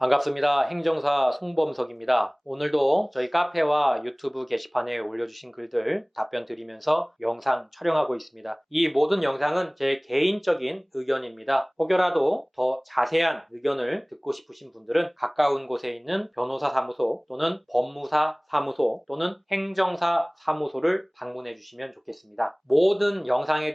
반갑습니다. 행정사 송범석입니다. 오늘도 저희 카페와 유튜브 게시판에 올려주신 글들 답변 드리면서 영상 촬영하고 있습니다. 이 모든 영상은 제 개인적인 의견입니다. 혹여라도 더 자세한 의견을 듣고 싶으신 분들은 가까운 곳에 있는 변호사 사무소 또는 법무사 사무소 또는 행정사 사무소를 방문해 주시면 좋겠습니다. 모든 영상에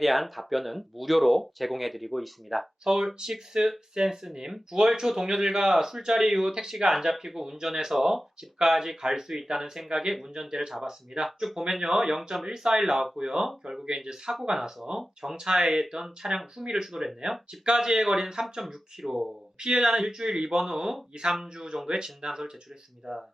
대한 답변은 무료로 제공해 드리고 있습니다. 서울 식스센스님 9월 초 동료들과 술자 리 이후 택시가 안 잡히고 운전해서 집까지 갈 수 있다는 생각에 운전대를 잡았습니다. 쭉 보면요 0.141 나왔고요. 결국에 이제 사고가 나서 정차해 있던 차량 후미를 추돌 했네요. 집까지의 거리는 3.6km. 피해자는 일주일 입원 후 2, 3주 정도의 진단서를 제출했습니다.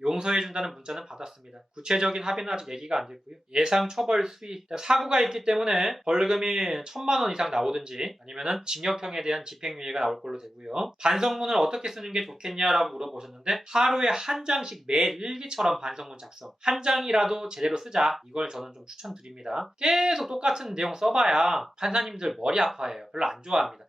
용서해준다는 문자는 받았습니다. 구체적인 합의는 아직 얘기가 안 됐고요. 예상 처벌 수위. 사고가 있기 때문에 벌금이 천만 원 이상 나오든지 아니면은 징역형에 대한 집행유예가 나올 걸로 되고요. 반성문을 어떻게 쓰는 게 좋겠냐 라고 물어보셨는데 하루에 한 장씩 매일 일기처럼 반성문 작성. 한 장이라도 제대로 쓰자. 이걸 저는 좀 추천드립니다. 계속 똑같은 내용 써봐야 판사님들 머리 아파해요. 별로 안 좋아합니다.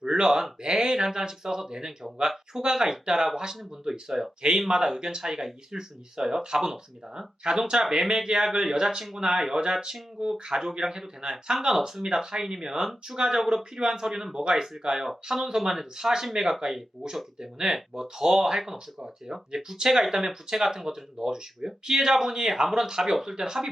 물론 매일 한 장씩 써서 내는 경우가 효과가 있다라고 하시는 분도 있어요. 개인마다 의견 차이가 있을 수는 있어요. 답은 없습니다. 자동차 매매 계약을 여자친구나 여자친구 가족이랑 해도 되나요? 상관없습니다. 타인이면 추가적으로 필요한 서류는 뭐가 있을까요? 탄원서만 해도 40매 가까이 모으셨기 때문에 뭐 더 할건 없을 것 같아요. 이제 부채가 있다면 부채 같은 것들을 좀 넣어주시고요. 피해자분이 아무런 답이 없을 때는 합의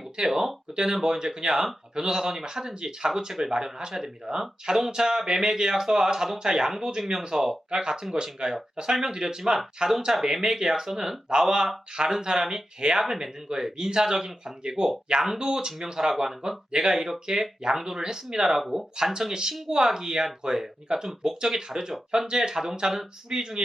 못해요. 그때는 뭐 이제 그냥 변호사 선임을 하든지 자구책을 마련을 하셔야 됩니다. 자동차 매매 계약서와 자동차 양도 증명서가 같은 것인가요? 자, 설명드렸지만 자동차 매매 계약서는 나와 다른 사람이 계약을 맺는 거예요. 민사적인 관계고 양도 증명서라고 하는 건 내가 이렇게 양도를 했습니다라고 관청에 신고하기 위한 거예요. 그러니까 좀 목적이 다르죠. 현재 자동차는 수리 중에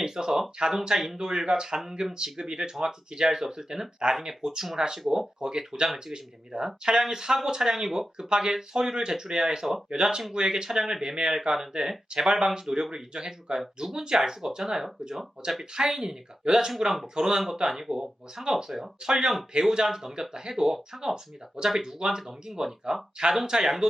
있어서 자동차 인 도일과 잔금 지급일을 정확히 기재할 수 없을 때는 나중에 보충을 하시고 거기에 도장을 찍으시면 됩니다. 차량이 사고 차량이고 급하게 서류를 제출해야 해서 여자친구에게 차량을 매매할까 하는데 재발 방지 노력으로 인정해 줄까요? 누군지 알 수가 없잖아요. 그죠? 어차피 타인이니까. 여자친구랑 뭐 결혼한 것도 아니고 뭐 상관없어요. 설령 배우자한테 넘겼다 해도 상관없습니다. 어차피 누구한테 넘긴 거니까. 자동차 양도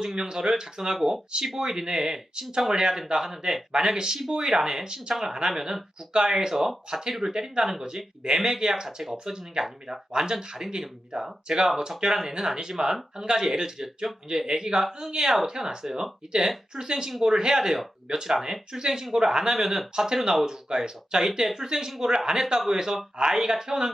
증명서를 작성하고 15일 이내에 신청을 해야 된다 하는데 만약에 15일 안에 신청을 안 하면은 국가에서 과태료 를 때린다는 거지 매매 계약 자체가 없어지는 게 아닙니다. 완전 다른 개념입니다. 제가 뭐 적절한 예는 아니지만 한 가지 예를 드렸죠. 이제 아기가 응애하고 태어났어요. 이때 출생 신고를 해야 돼요. 며칠 안에 출생 신고를 안 하면은 과태료 나오죠 국가에서. 자 이때 출생 신고를 안 했다고 해서 아이가 태어난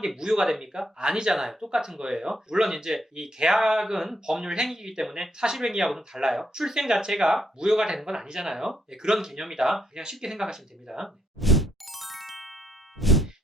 게 무효가 됩니까? 아니잖아요. 똑같은 거예요. 물론 이제 이 계약은 법률 행위이기 때문에 사실행위하고는 달라요. 출생 자체가 무효가 되는 건 아니잖아요. 네, 그런 개념이다. 그냥 쉽게 생각하시면 됩니다.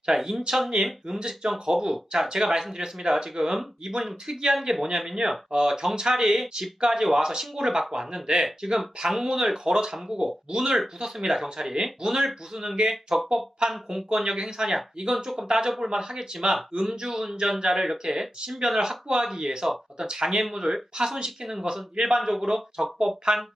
자, 인천님, 음주 측정 거부. 자, 제가 말씀드렸습니다. 지금 이분이 좀 특이한 게 뭐냐면요. 어, 경찰이 집까지 와서 신고를 받고 왔는데 지금 방문을 걸어 잠그고 문을 부쉈습니다. 경찰이. 문을 부수는 게 적법한 공권력 행사냐? 이건 조금 따져볼 만 하겠지만 음주운전자를 이렇게 신변을 확보하기 위해서 어떤 장애물을 파손시키는 것은 일반적으로 적법한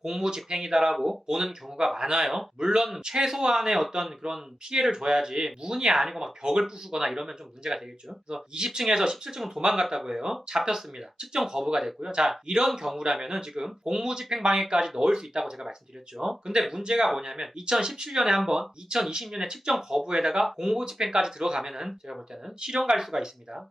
공무집행이다라고 보는 경우가 많아요. 물론 최소한의 어떤 그런 피해를 줘야지 문이 아니고 막 벽을 부수거나 이러면 좀 문제가 되겠죠. 그래서 20층에서 17층은 도망갔다고 해요. 잡혔습니다. 측정 거부가 됐고요. 자, 이런 경우라면은 지금 공무집행 방해까지 넣을 수 있다고 제가 말씀드렸죠. 근데 문제가 뭐냐면 2017년에 한번 2020년에 측정 거부에다가 공무집행까지 들어가면은 제가 볼 때는 실형 갈 수가 있습니다.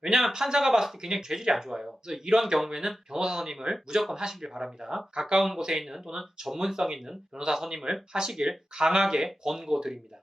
왜냐하면 판사가 봤을 때 굉장히 죄질이 안 좋아요. 그래서 이런 경우에는 변호사 선임을 무조건 하시길 바랍니다. 가까운 곳에 있는 또는 전문성 있는 변호사 선임을 하시길 강하게 권고드립니다.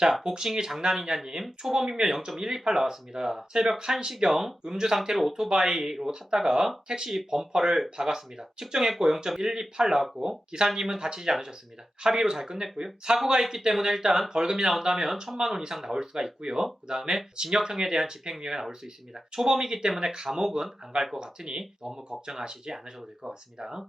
자, 복싱이 장난이냐님, 초범이면 0.128 나왔습니다. 새벽 1시경 음주 상태로 오토바이로 탔다가 택시 범퍼를 박았습니다. 측정했고 0.128 나왔고, 기사님은 다치지 않으셨습니다. 합의로 잘 끝냈고요. 사고가 있기 때문에 일단 벌금이 나온다면 1000만 원 이상 나올 수가 있고요. 그 다음에 징역형에 대한 집행유예가 나올 수 있습니다. 초범이기 때문에 감옥은 안 갈 것 같으니 너무 걱정하시지 않으셔도 될 것 같습니다.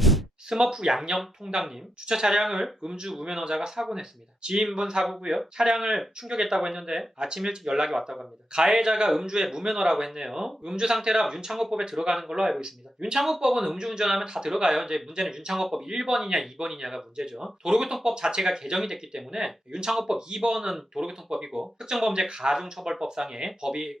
스머프 양념 통닭님 주차 차량을 음주 무면허자가 사고 냈습니다. 지인분 사고고요. 차량을 충격했다고 했는데 아침 일찍 연락이 왔다고 합니다. 가해자가 음주의 무면허라고 했네요. 음주 상태라 윤창호법에 들어가는 걸로 알고 있습니다. 윤창호법은 음주운전하면 다 들어가요. 이제 문제는 윤창호법 1번이냐 2번이냐가 문제죠. 도로교통법 자체가 개정이 됐기 때문에 윤창호법 2번은 도로교통법이고 특정범죄 가중처벌법상의 법이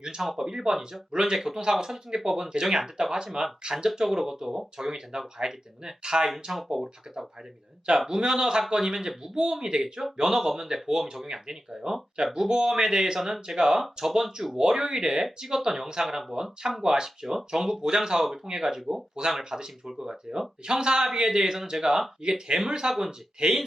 윤창호법 1번이죠. 물론 이제 교통사고 처리특례법은 개정이 안 됐다고 하지만 간접적으로 그것도 적용이 된다고 봐야 하기 때문에 다 임창호법으로 바뀌었다고 봐야 됩니다. 자, 무면허 사건이면 이제 무보험이 되겠죠? 면허가 없는데 보험이 적용이 안 되니까요. 자, 무보험에 대해서는 제가 저번 주 월요일에 찍었던 영상을 한번 참고하십시오. 정부 보장 사업을 통해 가지고 보상을 받으시면 좋을 것 같아요. 형사합의에 대해서는 제가 이게 대물 사고인지 대인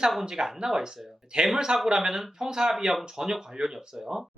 사고인지가 안 나와 있어요. 대물 사고라면은 형사합의하고는 전혀 관련이 없어요.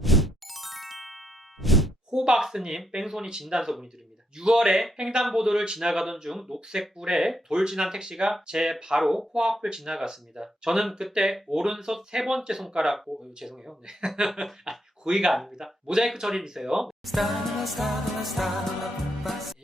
호박스님 뺑소니 진단서 문의 드립니다. 6월에 횡단보도를 지나가던 중 녹색불에 돌 지난 택시가 제 바로 코앞을 지나갔습니다. 저는 그때 오른손 세 번째 손가락, 오, 어, 죄송해요. 네. 아, 고의가 아닙니다. 모자이크 처리해주세요.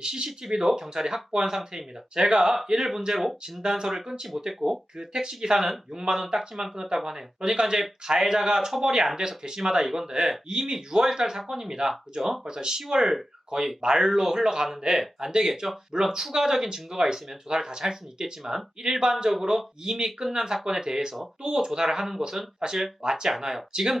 CCTV도 경찰이 확보한 상태입니다. 제가 이를 문제로 진단서를 끊지 못했고 그 택시 기사는 6만 원 딱지만 끊었다고 하네요. 그러니까 이제 가해자가 처벌이 안 돼서 괘씸하다 이건데 이미 6월달 사건입니다. 그죠? 벌써 10월 거의 말로 흘러가는데 안 되겠죠. 물론 추가적인 증거가 있으면 조사를 다시 할 수는 있겠지만 일반적으로 이미 끝난 사건에 대해서 또 조사를 하는 것은 사실 맞지 않아요. 지금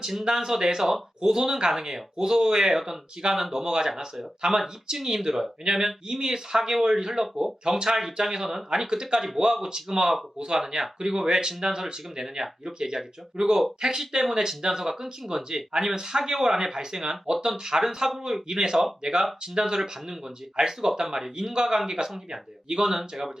진단서 내에서 고소는 가능해요. 고소의 어떤 기간은 넘어가지 않았어요. 다만 입증이 힘들어요. 왜냐하면 이미 4개월이 흘렀고 경찰 입장에서는 아니 그때까지 뭐하고 지금 와갖고 고소하느냐 그리고 왜 진단서를 지금 내느냐 이렇게 얘기하겠죠. 그리고 택시 때문에 진단서가 끊긴 건지 아니면 4개월 안에 발생한 어떤 다른 사고로 인해서 내가 진단서를 받는 건지 알 수가 없단 말이에요. 인과관계가 성립이 안 돼요. 이거는 제가 볼 때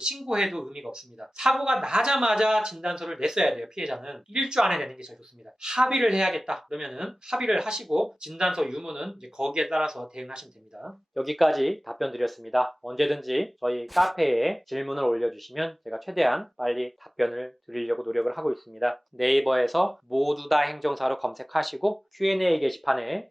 신고해도 의미가 없습니다. 사고가 나자마자 진단서를 냈어야 돼요. 피해자는 일주 안에 내는 게 제일 좋습니다. 합의를 해야겠다. 그러면은 합의를 하시고 진단서 유무는 이제 거기에 따라서 대응하시면 됩니다. 여기까지 답변 드렸습니다. 언제든지 저희 카페에 질문을 올려주시면 제가 최대한 빨리 답변을 드리려고 노력을 하고 있습니다. 네이버에서 모두 다 행정사로 검색하시고 Q&A 게시판에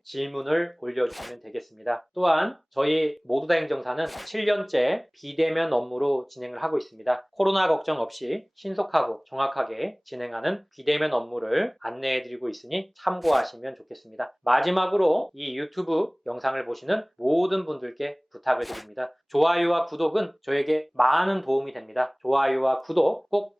질문을 올려주시면 되겠습니다. 또한 저희 모두 다 행정사는 7년째 비대면 업무로 진행을 하고 있습니다. 코로나 걱정 없이 신속하고 정확하게 진행하는 비대면 업무를 안내해 드리고 있으니 참고하시면 좋겠습니다. 마지막으로 이 유튜브 영상을 보시는 모든 분들께 부탁을 드립니다. 좋아요와 구독은 저에게 많은 도움이 됩니다. 좋아요와 구독 꼭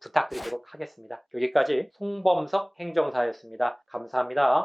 부탁드리도록 하겠습니다. 여기까지 송범석 행정사였습니다. 감사합니다.